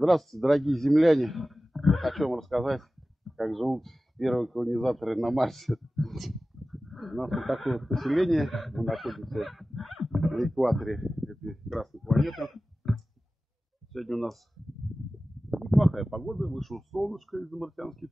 Здравствуйте, дорогие земляне. Я хочу вам рассказать, как живут первые колонизаторы на Марсе. У нас вот такое вот поселение. Мы находимся на экваторе этой красной планеты. Сегодня у нас неплохая погода. Вышло солнышко из-за туч.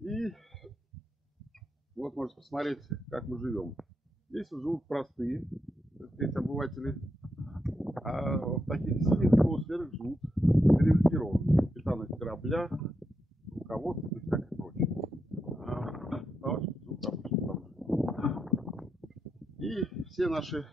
И вот можете посмотреть, как мы живем. Здесь живут простые, так сказать, обыватели а в таких синих полусферах живут привилегированные. Капитаны корабля, руководство и всякое прочее. А там И все наши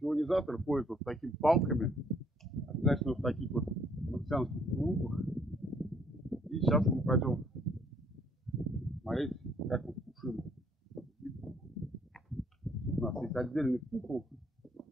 колонизаторы ходят вот такими палками, обязательно в таких вот марсианских лупах. И сейчас мы пойдем смотреть, как мы кушаем. У нас есть отдельный купол,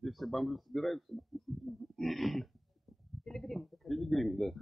где все бомжи собираются Пилигрим. Пилигрим, да.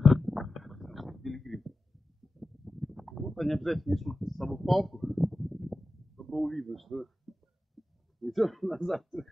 Пилигрим. Вот они обязательно несут с собой палку, чтобы было видно, что идем на завтрак.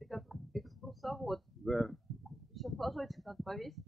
Ты как экскурсовод. Да. Еще флажочек надо повесить.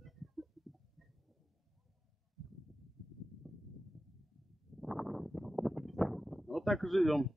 Вот так и живем.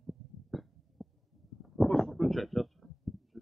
Можешь выключать, сейчас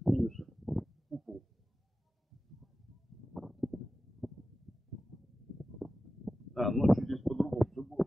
снимешь купол. А, ночью здесь по-другому все было.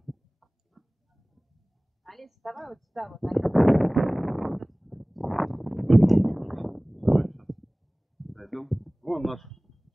Алиса, давай вот сюда вот, сейчас зайдем. Вон наш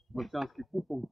марсианский купол,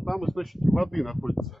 вон там источники воды находятся.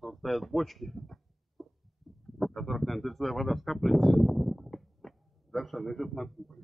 Там стоят бочки, в которых, наверное, дождевая вода скапливается. Дальше она идет на кухню.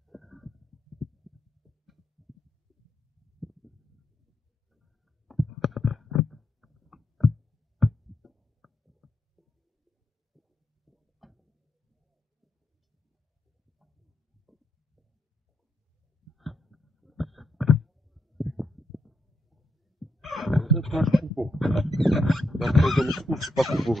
Вот это наш купол. Сейчас пойдем экскурсию по куполу.